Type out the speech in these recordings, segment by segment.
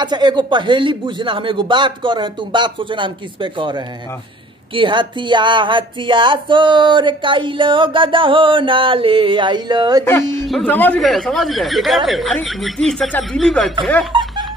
अच्छा एगो पहेली बुझना हम एगो बात कर रहे हैं तुम बात सोचना हम किस पे कह रहे हैं? हाँ। कि हथिया हथिया सोर काइलो गदहो नाले आइलो जी। समझ गए समझ गए। अरे नीतीश चाचा दिल्ली गए थे।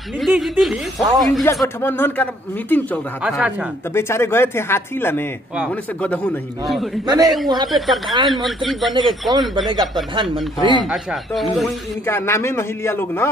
जी दिल्ली? इंडिया गठबंधन का मीटिंग चल रहा था। अच्छा, अच्छा। तो बेचारे गए थे हाथी लाने। उन्हें से गदहू नहीं मिला। मैंने वहाँ पे प्रधानमंत्री बनेगा कौन बनेगा प्रधानमंत्री? अच्छा तो इनका नामे नहीं लिया लोग ना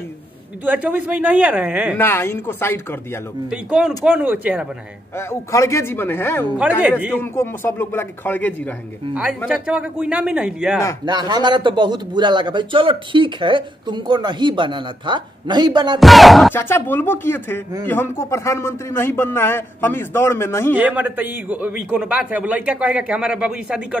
दो चौबीस में नहीं आ रहे हैं। ना इनको साइड कर दिया लोग। तो कौन कौन वो चेहरा बना है? वो खड़गे जी बने हैं। खड़गे जी? उनको सब लोग बोला कि खड़गे जी रहेंगे। आज चचा का कोई नाम ही नहीं लिया। ना। ना हमारा तो बहुत बुरा लगा। भाई चलो ठीक है तुमको नहीं बनाना था नहीं बनाना चाचा बोलबो किए थे कि हमको प्रधानमंत्री नहीं बनना है हम इस दौड़ में नहीं ये है। मरे तो बात है। अब लड़का कहेगा कि हमारा बाबू शादी कर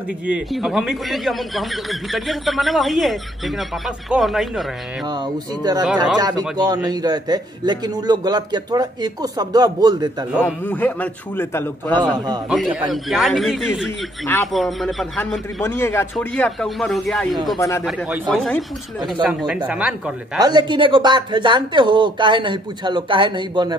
दीजिए। अब हम ही को लीजिए हम हम भीतरिया से तो मानवा ही है। लेकिन पापा से कह नहीं न रहे। हैं हाँ उसी तरह चाचा भी समझ कह नहीं रहे थे लेकिन उन लोग गलत किया थोड़ा एको शब्द बोल देता हाँ, लोग मुंहे मैंने छू लेता लोग थोड़ा हाँ, सा। हाँ। नीतीश जी आप मैंने प्रधानमंत्री बनिएगा छोड़िए आपका उम्र हो गया इनको बना देते। हैं। ही पूछ ले है। सामान कर लेता। हाँ। लेकिन एगो बात है जानते हो काहे नहीं पूछा लोग काहे नहीं बने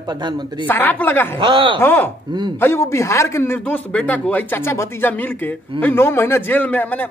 प्रधानमंत्री शराब लगा है? हाँ। हाँ। हम्म। भाई वो बिहार के निर्दोष बेटा को भाई चाचा भतीजा मिल के नौ महीना जेल में मैंने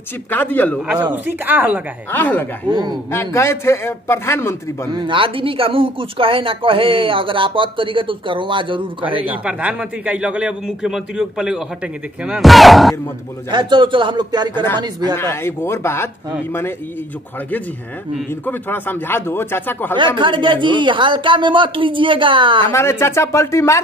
चिपका दिया लोग। अच्छा उसी का आह लगा है। आह लगा है। गए थे प्रधानमंत्री बनने। हम्म, आदमी का मुँह कुछ कहे ना कहे अगर आपत करेगा तो उसका रोआ ज़रूर अरे करेगा। प्रधानमंत्री का ही लगले अब मुख्यमंत्रियों के पहले हटेंगे देखे ना। फिर मत बोलो जाए चलो चलो हम लोग तैयारी करें मनीष भैया का। एक और बात मैंने जो खड़गे जी है इनको भी थोड़ा समझा दो चाचा को हल्का खड़गे जी हल्का में मत लीजिएगा। हमारे चाचा पलटी मार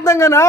देंगे ना।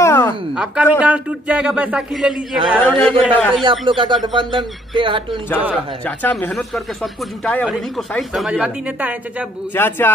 आपका भी डांस टूट जाएगा बैसाखी ले लीजिएगा। आप लोग का गठबंधन के हाथों नीचे चाचा है। चाचा मेहनत करके सबको जुटाया उन्हीं को साइड समाजवादी नेता है चाचा चाचा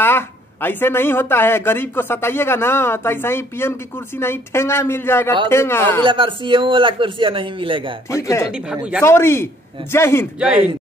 ऐसे नहीं होता है। गरीब को सताइएगा ना तो ऐसा ही पीएम की कुर्सी नहीं ठेंगा मिल जाएगा ठेंगा। अगला बार सीएम वाला कुर्सी नहीं मिलेगा। ठीक है। सॉरी जय हिंद। जय हिंद।